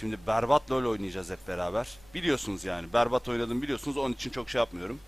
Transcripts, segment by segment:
Şimdi berbat LoL oynayacağız hep beraber. Biliyorsunuz yani. Berbat oynadım biliyorsunuz. Onun için çok şey yapmıyorum.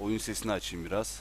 Oyun sesini açayım biraz.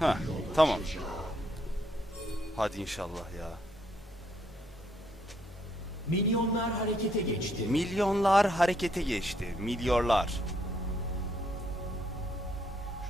Ha, tamam. Hadi inşallah ya. Milyonlar harekete geçti. Milyonlar harekete geçti. Milyonlar.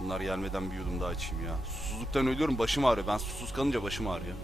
Şunlar gelmeden bir yudum daha açayım ya. Susuzluktan ölüyorum başım ağrıyor. Ben susuz kalınca başım ağrıyor.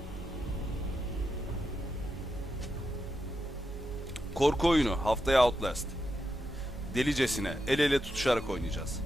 Korku oyunu haftaya Outlast. Delicesine el ele tutuşarak oynayacağız.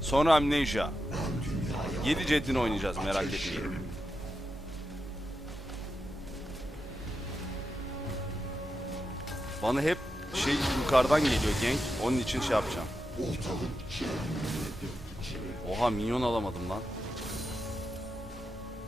Sonra Amnesia. 7 ceddini oynayacağız merak etmeyin. Bana hep şey yukarıdan geliyor genk. Onun için şey yapacağım. Oha minyon alamadım lan.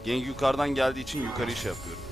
Genk yukarıdan geldiği için yukarı şey yapıyorum.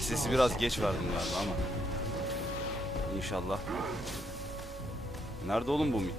Sesi biraz geç verdim galiba ama. İnşallah. Nerede oğlum bu mit?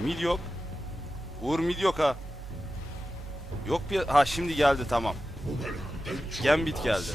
Mid yok. Uğur mid yok ha. Yok bir... Ha şimdi geldi tamam. Gambit geldi.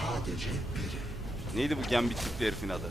Neydi bu Gambit tipli herifin adı?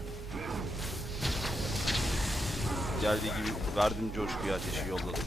Geldiği gibi verdim coşkuyu ateşi yolladım.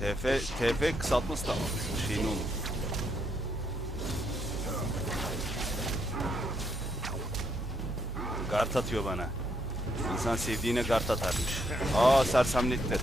TF, TF kısaltması da şeyini unut. Gart atıyor bana. İnsan sevdiğine gart atarmış. Aa sersemlettir.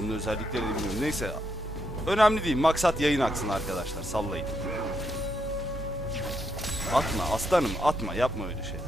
Bunun özellikleri bilmiyorum. Neyse. Önemli değil. Maksat yayın aksın arkadaşlar. Sallayın. Atma aslanım atma. Yapma öyle şey.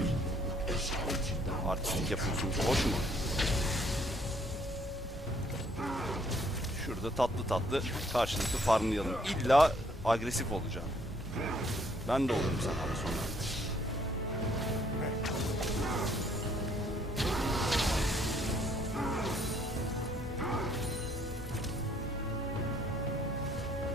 Artistik yapıyorsun. Hoş mu? Şurada tatlı tatlı karşılıklı farmlayalım. İlla agresif olacağım. Ben de olurum sana abi sonra.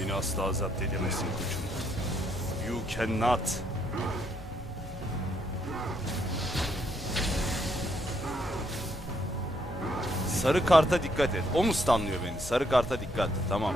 Beni asla zapt edemezsin koçum. You cannot. Sarı karta dikkat et. O mu stunlıyor beni? Sarı karta dikkat. Tamam.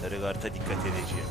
Sarı karta dikkat edeceğim.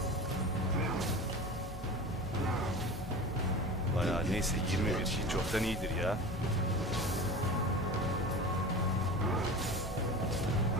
Bayağı neyse 21 hiç çoktan iyidir ya.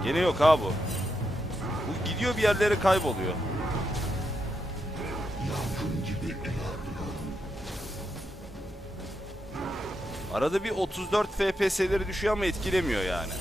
Gene yok ha bu. Bu gidiyor bir yerlere kayboluyor. Arada bir 34 FPS'leri düşüyor ama etkilemiyor yani.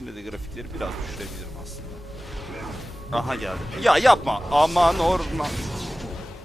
Yine de grafikleri biraz düşürebilirim aslında. Aha geldi. Ya yapma. Aman orman.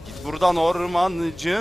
Git buradan ormancı.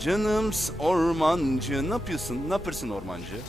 Canım ormancı. Ne yapıyorsun? Ne yapırsın ormancı?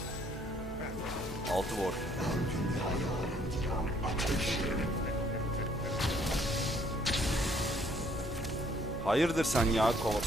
Altı ward. Hayırdır sen ya kova.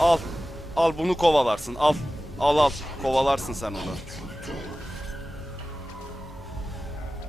Al. Al bunu kovalarsın. Al. Al al. Kovalarsın sen onu.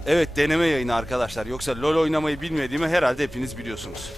Evet deneme yayını arkadaşlar. Yoksa LoL oynamayı bilmediğimi herhalde hepiniz biliyorsunuz.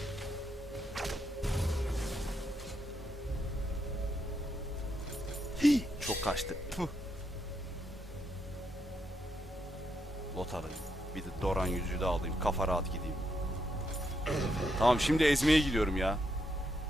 Çok kaçtı. Puh. Bot alayım. Bir de Doran yüzüğü de alayım. Kafa rahat gideyim. Tamam şimdi ezmeye gidiyorum ya.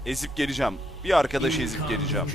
Ezip geleceğim. Bir arkadaşı ezip geleceğim.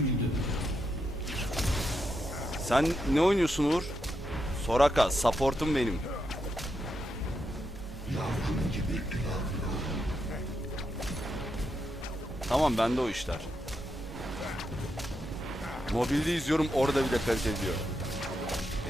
Sen ne oynuyorsun Uğur? Soraka, supportum benim. Tamam bende o işler. Mobilde izliyorum orada bile kalite diyor.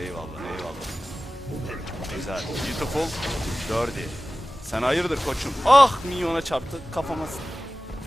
Eyvallah eyvallah. Güzel. Beautiful. Dirty. Sen hayırdır koçum? Ah minyona çarptı kafama.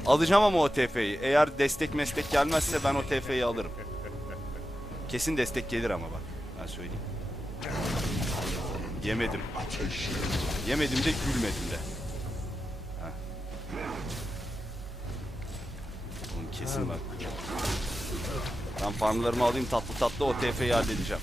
Alacağım ama o TF'yi. Eğer destek meslek gelmezse ben o TF'yi alırım. Kesin destek gelir ama bak. Ben söyleyeyim. Yemedim. Yemedim de gülmedim de. Heh. Oğlum kesin bak. Ben farmlarımı alayım tatlı tatlı o TF'yi halledeceğim.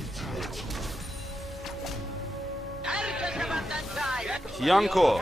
Hiyanko.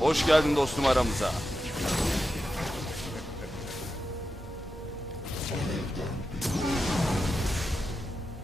Hoş geldin dostum aramıza.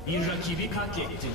Bir rakibi katlettin.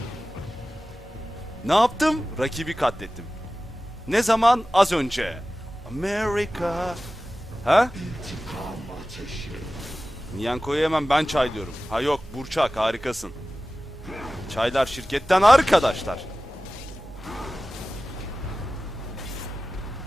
Ne yaptım? Rakibi katlettim. Ne zaman? Az önce. Amerika. Ha? Niyanko'ya hemen ben çay diyorum. Ha yok Burçak harikasın. Çaylar şirketten arkadaşlar.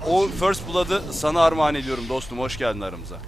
O First Blood'ı sana armağan ediyorum dostum. Hoş geldin aramıza.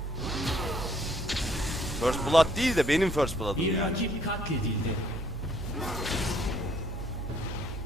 First Blood değil de benim First Blood'ım Bir yani. rakip katledildi.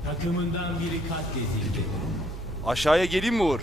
Takımından biri katledildi. Aşağıya geleyim mi Uğur?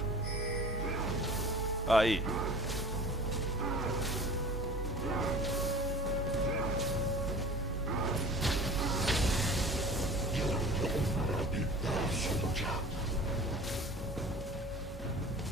Ha iyi.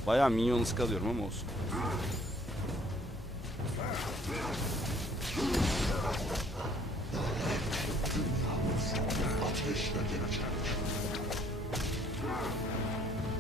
Bayağı minyon ıskalıyorum ama olsun.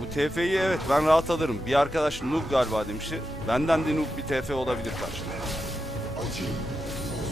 Bu TF'yi evet ben rahat alırım. Bir arkadaş noob galiba demişti. Benden de noob bir TF olabilir karşımda.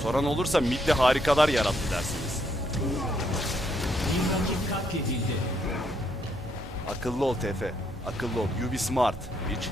Soran olursa midde harikalar yarattı dersiniz. Akıllı ol TF. Akıllı ol. You be smart bitch.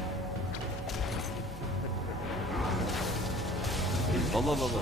Allah Allah Allah.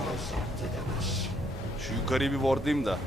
Şu yukarıyı bir wardlayayım da.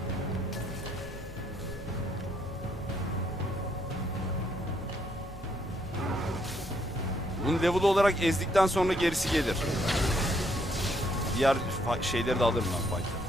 Bunu level olarak ezdikten sonra gerisi gelir. Diğer şeyleri de alırım ben fight'ta.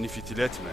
Beni fitil etme.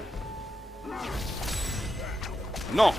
No.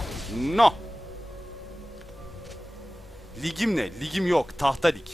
No. Ligim ne? Ligim yok. Tahta lig.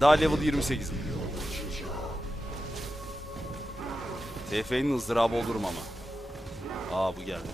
Daha level 28. TF'nin ızdırabı olurum ama. Aa bu geldi.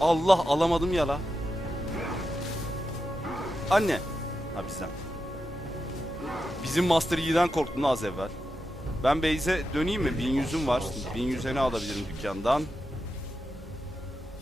Allah alamadım ya la. Anne. Ha bizden. Bizim Master Yi'den korktun az evvel. Ben Beyze döneyim mi? 1100'üm var. 1100'e ne alabilirim dükkandan?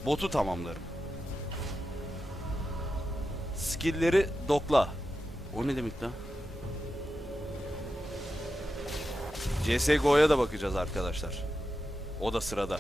Botu tamamlarım. Skill'leri dokla. O ne demek lan? CSGO'ya da bakacağız arkadaşlar. O da sırada.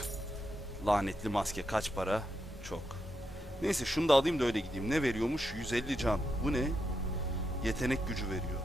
Lanetli maske kaç para? Çok. Neyse şunu da alayım da öyle gideyim. Ne veriyormuş? 150 can. Bu ne? Yetenek gücü veriyor.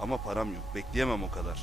Ama param yok. Bekleyemem o kadar.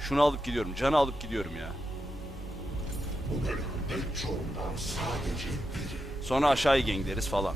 Şunu alıp gidiyorum. Canı alıp gidiyorum ya. Sonra aşağıya gengleriz falan.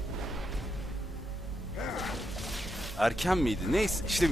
Erken miydi? Neyse işte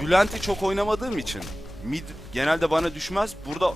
Bülent'i çok oynamadığım için mid genelde bana düşmez. Burada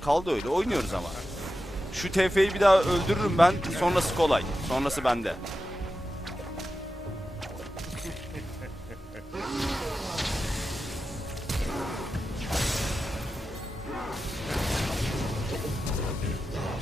kaldı öyle. Oynuyoruz ama. Şu TF'yi bir daha öldürürüm ben. Sonrası kolay. Sonrası bende.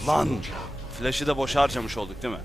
Lan! Flash'ı da boş harcamış olduk değil mi?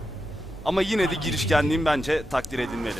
Ama yine de girişkenliğim bence takdir edilmeli.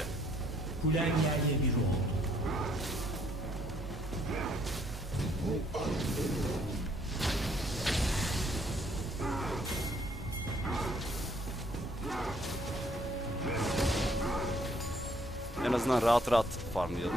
En azından rahat rahat farmlayalım.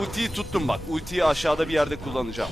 Ultiyi tuttum bak. Ultiyi aşağıda bir yerde kullanacağım.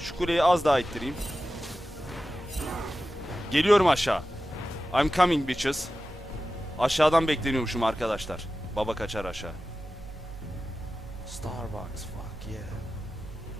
Şu kuleyi az daha ittireyim. Geliyorum aşağı. I'm coming bitches. Aşağıdan bekleniyormuşum arkadaşlar. Baba kaçar aşağı. Starbucks fuck yeah.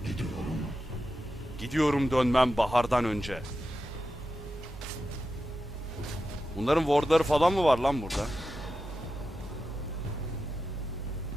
Gidiyorum. Gidiyorum dönmem bahardan önce. Bunların wardları falan mı var lan burada?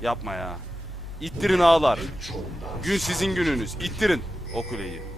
Yapma ya. İttirin ağlar. Gün sizin gününüz. İttirin o kuleyi.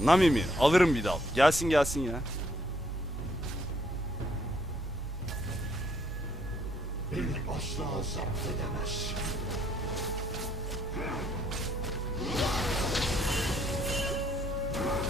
Nami mi? Alırım bir dal. Gelsin gelsin ya.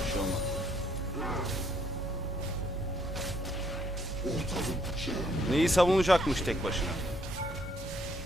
Bir şey olmaz. Neyi savunacakmış tek başına?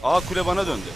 Aa kule bana döndü.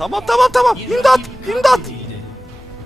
Tamam tamam tamam. İmdat! İmdat!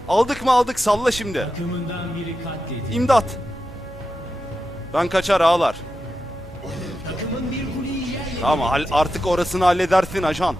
Aldık mı aldık salla şimdi. İmdat! Ben kaçar ağlar. Tamam artık orasını halledersin ajan.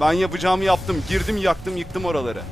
Ben yapacağımı yaptım. Girdim yaktım yıktım oraları.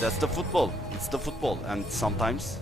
That's the football. It's the football and sometimes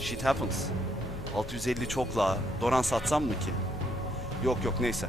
shit happens. 650 çok la. Doran satsam mı ki? Yok yok neyse.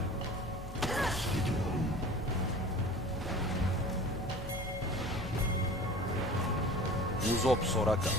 Muzop Soraka.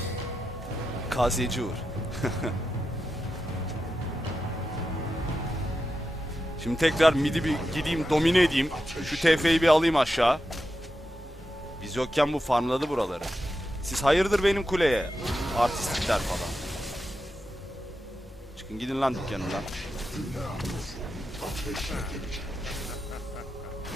Uğur. Şimdi tekrar midi bir gideyim domine edeyim. Şu TF'yi bir alayım aşağı. Biz yokken bu farmladı buraları. Siz hayırdır benim kuleye? Artistlikler falan. Gidin lan dükkanımdan.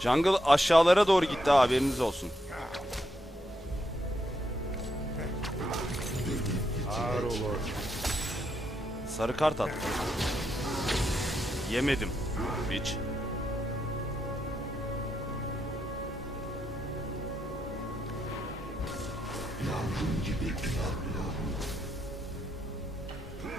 Jungle aşağılara doğru gitti ha, haberiniz olsun. Sarı kart attı. Yemedim. Hiç.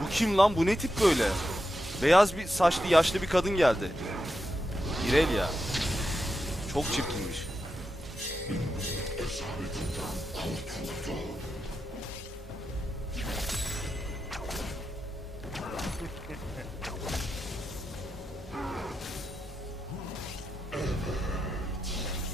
Bu kim lan? Bu ne tip böyle? Beyaz bir saçlı yaşlı bir kadın geldi. İrelia. Çok çirkinmiş.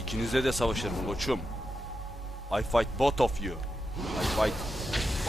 İkinizle de savaşırım koçum. I fight both of you. I fight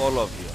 all of you.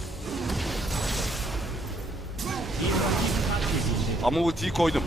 Ama ultiyi koydum.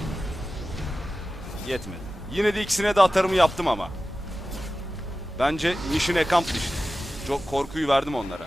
Yetmedi. Yine de ikisine de atarımı yaptım ama. Bence mission accomplished. Çok korkuyu verdim onlara.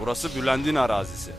Burası Bülent'in arazisi.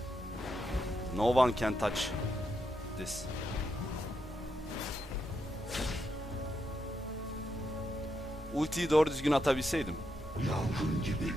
No one can touch this. Ultiyi doğru düzgün atabilseydim. Bir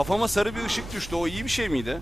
Kafama sarı bir ışık düştü. O iyi bir şey miydi?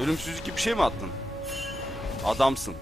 Ölümsüzlük gibi bir şey mi attın? Adamsın.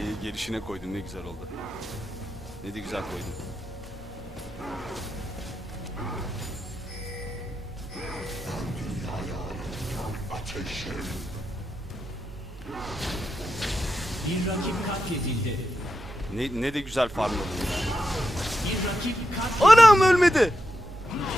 İyi gelişine koydun ne güzel oldu. Ne de güzel koydun. Rakip katledildi. Ne, ne de güzel katledildi. Anam ölmedi.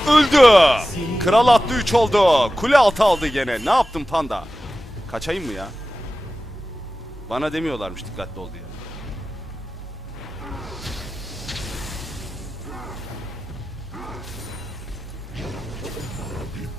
Öldü. Kral attı 3 oldu. Kule altı aldı gene. Ne yaptın panda? Kaçayım mı ya? Bana demiyorlarmış dikkatli ol diye.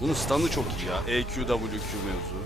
Bunun stun'ı çok iyi ya. EQ, WQ mevzu.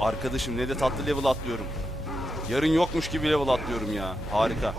Arkadaşım ne de tatlı level atlıyorum. Yarın yokmuş gibi level atlıyorum ya. Harika.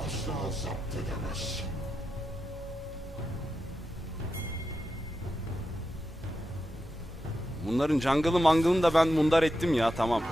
Bunların jungle'ı mangle'ını da ben mundar ettim ya tamam.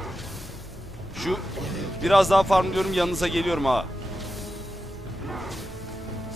Şu biraz daha farmlıyorum yanınıza geliyorum ha.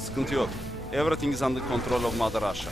Sıkıntı yok. Everything is under control of Mother Russia.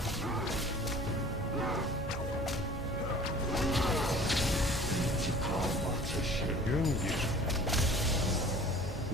Gün bir.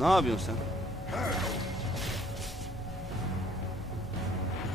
Ne yapıyorsun sen?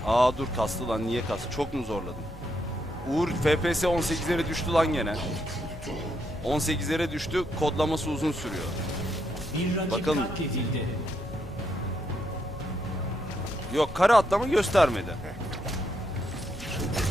Aa dur kastı lan niye kastı? Çok mu zorladım? Uğur FPS 18'lere düştü lan gene. 18'lere düştü. Kodlaması uzun sürüyor. Bakın. Yok kara atlama göstermedi.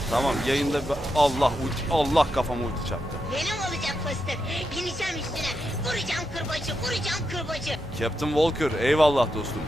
Tamam yayında Allah ulti Allah kafama ulti çarptı. Benim olacak fıstık. Bineceğim üstüne. Vuracağım kırbacı, vuracağım kırbacı. Captain Walker eyvallah dostum.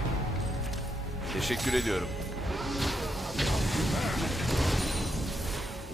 Teşekkür ediyorum.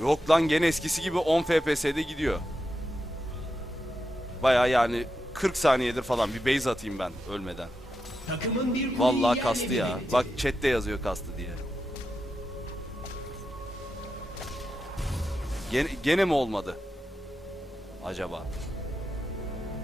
Yok lan gene eskisi gibi 10 FPS'de gidiyor. Baya yani 40 saniyedir falan bir base atayım ben ölmeden. Takımın bir kuleyi Vallahi kastı ya. Bak chatte yazıyor kastı diye. Gene, gene mi olmadı? Acaba.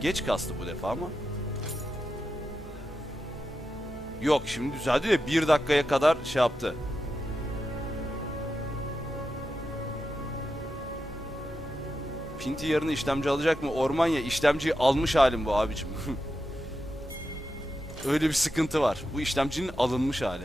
Geç kastı bu defa ama. Yok şimdi düzeldi de bir dakikaya kadar şey yaptı. Pinti yarın işlemci alacak mı? Ormanya işlemciyi almış halim bu abicim. Öyle bir sıkıntı var. Bu işlemcinin alınmış hali.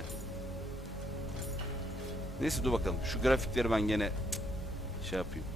Neyse dur bakalım. Şu grafikleri ben gene şey yapayım.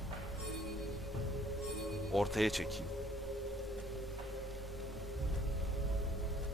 Ortaya çekeyim.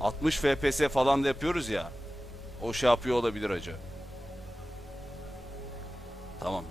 60 FPS falan da yapıyoruz ya. O şey yapıyor olabilir acı. Tamam.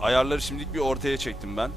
Ayarları şimdilik bir ortaya çektim ben.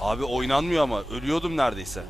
Abi oynanmıyor ama ölüyordum neredeyse.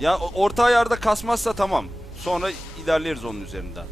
Ya orta ayarda kasmazsa tamam. Sonra ilerleriz onun üzerinden.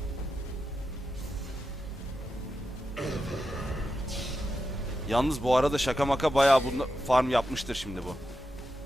Yalnız bu arada şaka maka bayağı bunu farm yapmıştır şimdi bu.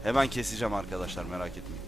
Hemen keseceğim arkadaşlar merak etmeyin.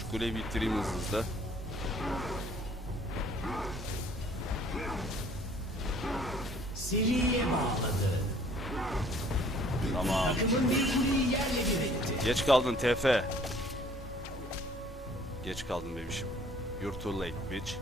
Şu kuleyi bitireyim hızlı hızlı. Seriye bağladı. Tamam. Takımın bir kuleyi yerle bir etti. Geç kaldın TF. Geç kaldın bebişim. You're too late bitch.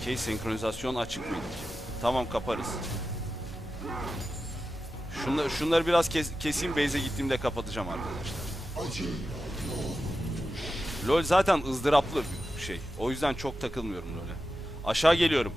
Okey senkronizasyon açık mıydı? Tamam kaparız. Şunları, şunları biraz kes, keseyim base'e gittiğimde kapatacağım arkadaşlar. LoL zaten ızdıraplı bir şey. O yüzden çok takılmıyorum LoL'e. Aşağı geliyorum.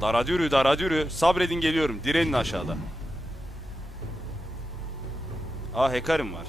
Daradürü daradürü. Sabredin geliyorum. Direnin aşağıda. Aa Hekarim var.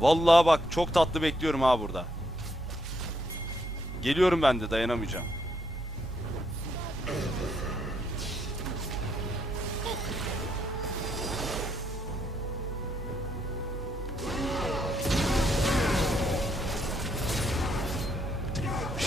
Vallahi bak çok tatlı bekliyorum ha burada. Geliyorum ben de dayanamayacağım.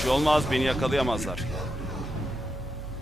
Şey olmaz beni yakalayamazlar.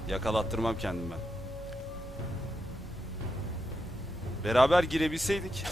Yakalattırmam kendim ben. Beraber girebilseydik.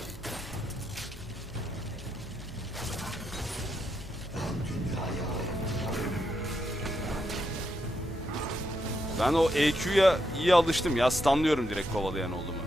Ben o EQ'ya iyi alıştım ya. Stunlıyorum direkt kovalayan oldu mu.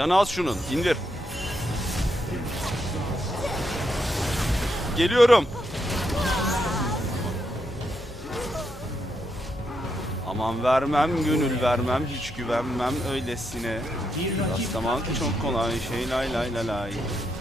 Canı az şunun. indir. Geliyorum. Aman vermem gönül vermem hiç güvenmem öylesine. Rastlamak çok kolay şey lay lay lay lay.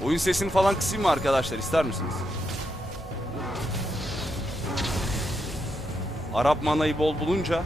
Oyun sesini falan kısayım mı arkadaşlar ister misiniz? Arap manayı bol bulunca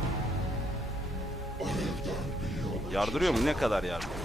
Yardırıyor mu? Ne kadar yardırıyor?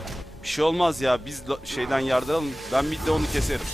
Bir şey olmaz ya. Biz şeyden yardıralım. Ben bir de onu keserim.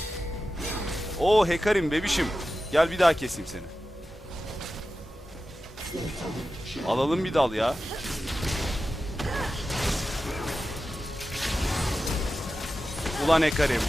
Oo Hekarim bebişim. Gel bir daha keseyim seni. Alalım bir dal ya. Ulan Hekarim.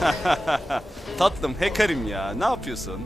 Tatlım hacker'im ya. Ne yapıyorsun?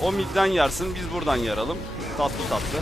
O midden yarsın, biz buradan yaralım. Tatlı tatlı.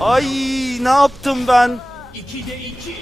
Ay ne yaptım ben? 2'de 2.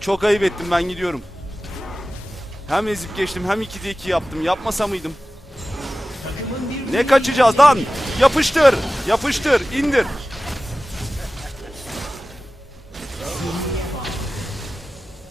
Çok ayıp ettim ben gidiyorum. Hem ezip geçtim hem 2'de 2 yaptım. Yapmasa mıydım? Ne kaçacağız lan? Yapıştır! Yapıştır! indir.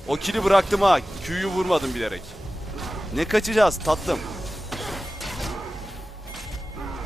O kili bıraktım ha. Q'yu vurmadım bilerek. Ne kaçacağız tatlım?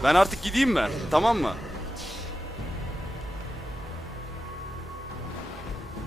Ben artık gideyim mi? Tamam mı?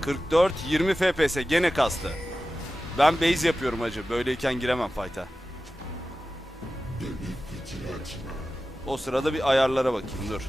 44 20 FPS gene kastı. Ben base yapıyorum acı. Böyleyken giremem fight'a. O sırada bir ayarlara bakayım dur.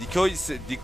Decoy ise dik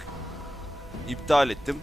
iptal ettim.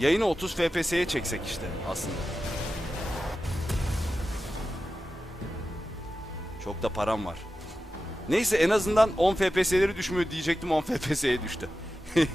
Yayını 30 FPS'ye çeksek işte aslında. Çok da param var. Neyse en azından 10 FPS'leri düşmüyor diyecektim 10 FPS'ye düştü.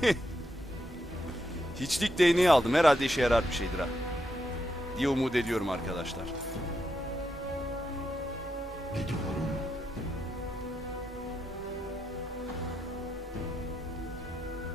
Hiçlik değneği aldım. Herhalde işe yarar bir şeydir ha. Diye umut ediyorum arkadaşlar.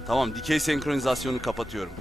Tamam, dikey senkronizasyonu kapatıyorum.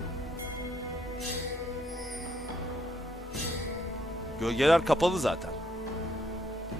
Gölgeler kapalı zaten.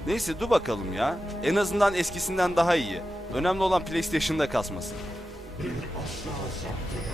Neyse dur bakalım ya. En azından eskisinden daha iyi. Önemli olan PlayStation'da kasmasın.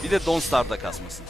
Bir de Don't Star'da kasmasın.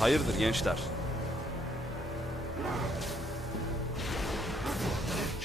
Hayırdır gençler?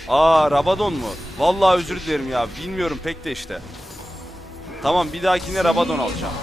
Aa Rabadon mu? Vallahi özür dilerim ya. Bilmiyorum pek de işte. Tamam bir dahakine Rabadon alacağım.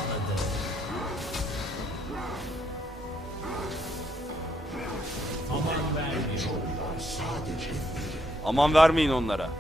Aman vermeyin onlara.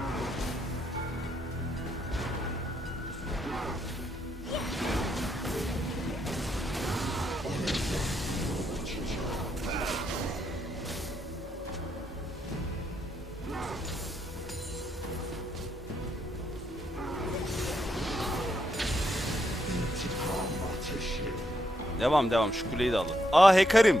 Devam devam şu kuleyi de alın. Aa hekarim.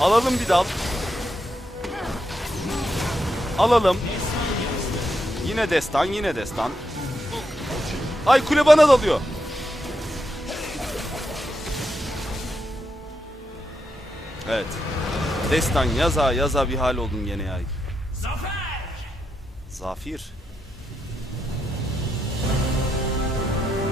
Alalım bir dal. Alalım. Yine destan yine destan. Ay kule bana dalıyor. Evet. Destan yaza yaza bir hal oldun gene ya. Zafer! Zafir.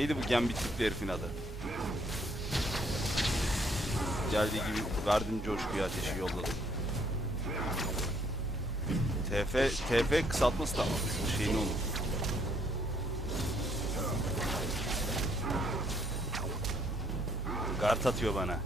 Neydi bu gambit tipli herifin adı? Geldiği gibi verdim coşkuyu ateşi yolladım. TF, TF kısaltması da şeyini unut. Gart atıyor bana.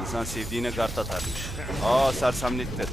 İnsan sevdiğine gart atarmış. Aa sersemlettir.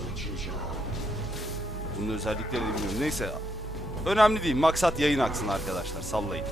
Bunun özellikleri bilmiyorum. Neyse. Önemli değil. Maksat yayın aksın arkadaşlar. Sallayın.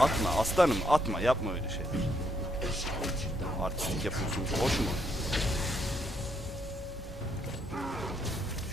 Atma aslanım atma. Yapma öyle şey. Artistik yapıyorsun. Hoş mu?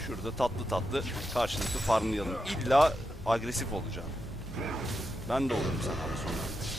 Şurada tatlı tatlı karşılıklı farmlayalım. İlla agresif olacağım. Ben de olurum sana sonra.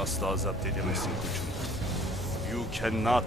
Asla zapt edemezsin koçum. You cannot.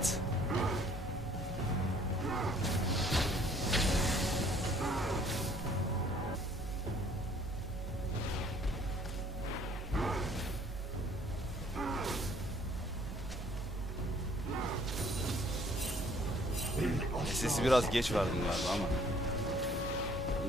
Sesi biraz geç verdim galiba ama.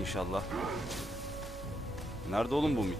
İnşallah. Nerede oğlum bu mit?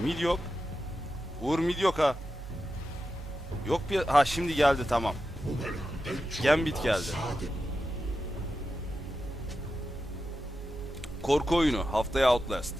Mid yok. Uğur mid yok ha. Yok bir... Ha şimdi geldi tamam. Gambit geldi. Korku oyunu haftaya Outlast.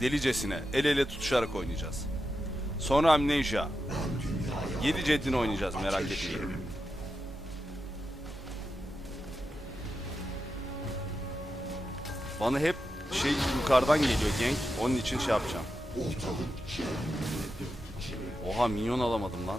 Delicesine el ele tutuşarak oynayacağız. Sonra Amnesia. 7 ceddini oynayacağız merak etmeyin. Bana hep şey yukarıdan geliyor genk. Onun için şey yapacağım. Oha minyon alamadım lan.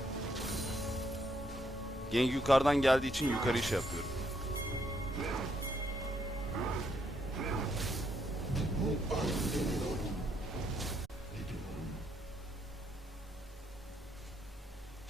Genk yukarıdan geldiği için yukarı şey yapıyorum.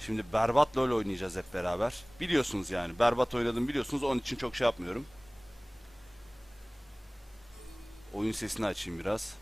Şimdi berbat LoL oynayacağız hep beraber. Biliyorsunuz yani. Berbat oynadım biliyorsunuz. Onun için çok şey yapmıyorum. Oyun sesini açayım biraz.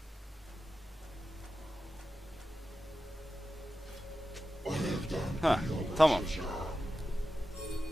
Ha, tamam.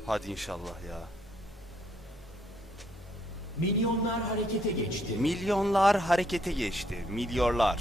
Hadi inşallah ya. Milyonlar harekete geçti. Milyonlar harekete geçti. Milyonlar.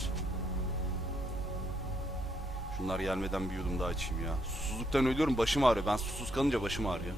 Şunlar gelmeden bir yudum daha açayım ya. Susuzluktan ölüyorum başım ağrıyor. Ben susuz kalınca başım ağrıyor.